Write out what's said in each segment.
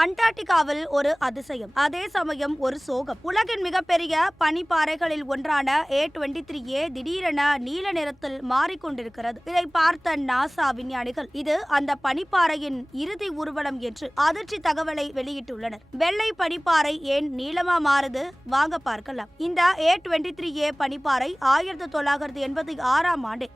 அண்டார்டிகாவில் ஒரு அதிசயம். அதே சமயம் ஒரு சோகம். உலகின் மிகப்பெரிய பனிப்பாறைகளில் ஒன்றான ஏ டுவெண்ட்டி த்ரீ ஏ திடீரென நீல நிறத்தில் மாறிக்கொண்டிருக்கிறது. இதை பார்த்த நாசா விஞ்ஞானிகள் இது அந்த பனிப்பாறையின் இறுதி ஊர்வலம் என்று அதிர்ச்சி தகவலை வெளியிட்டுள்ளனர். வெள்ளை பனிப்பாறை ஏன் நீளமா மாறுது? வாங்க பார்க்கலாம். இந்த ஏ டுவெண்ட்டி த்ரீ ஏ பனிப்பாறை ஆயிரத்தி தொள்ளாயிரத்தி எண்பத்தி ஆறாம் ஆண்டு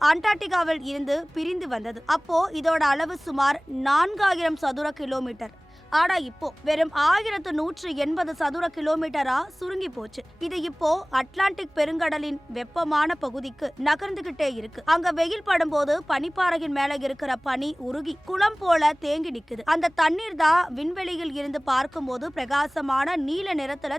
அண்டார்டிகாவில் இருந்து பிரிந்து வந்தது. அப்போ இதோட அளவு சுமார் நான்காயிரம் சதுர கிலோமீட்டர். ஆனா இப்போ வெறும் ஆயிரத்து நூற்று எண்பது சதுர கிலோமீட்டரா சுருங்கி போச்சு. இது இப்போ அட்லாண்டிக் பெருங்கடலின் வெப்பமான பகுதிக்கு நகர்ந்துகிட்டே இருக்கு. அங்க வெயில் படும்போது பனிப்பாறையின் மேல இருக்கிற பனி உருகி குளம் போல தேங்கி நிக்குது. அந்த தண்ணீர் தான் விண்வெளியில் இருந்து பார்க்கும்போது பிரகாசமான நீல நிறத்துல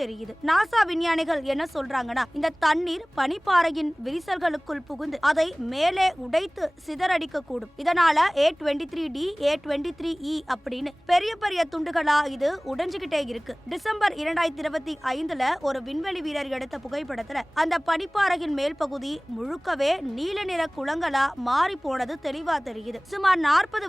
தெரியுது. நாசா விஞ்ஞானிகள் என்ன சொல்றாங்கன்னா இந்த தண்ணீர் பனிப்பாறையின் விரிசல்களுக்குள் புகுந்து அதை மேலே உடைத்து சிதறடிக்க கூடும் இதனால A twenty three D A twenty three E அப்படின்னு பெரிய பெரிய துண்டுகளா இது உடைஞ்சுகிட்டே இருக்கு. டிசம்பர் இரண்டாயிரத்தி இருபத்தி ஐந்துல ஒரு விண்வெளி வீரர் எடுத்த புகைப்படத்துல அந்த பனிப்பாறையின் மேல் பகுதி முழுக்கவே நீல நிற குளங்களா மாறி போனது தெளிவா தெரியுது. சுமார் நாற்பது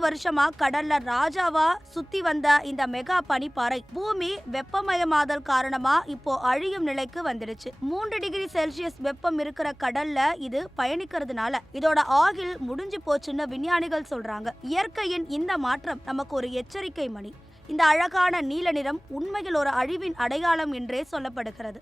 வருஷமா கடல்ல ராஜாவா சுத்தி வந்த இந்த மெகா பனிப்பாறை பூமி வெப்பமயமாதல் காரணமா இப்போ அழியும் நிலைக்கு வந்துடுச்சு. மூன்று டிகிரி செல்சியஸ் வெப்பம் இருக்கிற கடல்ல இது பயணிக்கிறதுனால இதோட ஆகில் முடிஞ்சு போச்சுன்னு விஞ்ஞானிகள் சொல்றாங்க. இயற்கையின் இந்த மாற்றம் நமக்கு ஒரு எச்சரிக்கை மணி. இந்த அழகான நீல நிறம் உண்மையில் ஒரு அழிவின் அடையாளம் என்றே சொல்லப்படுகிறது.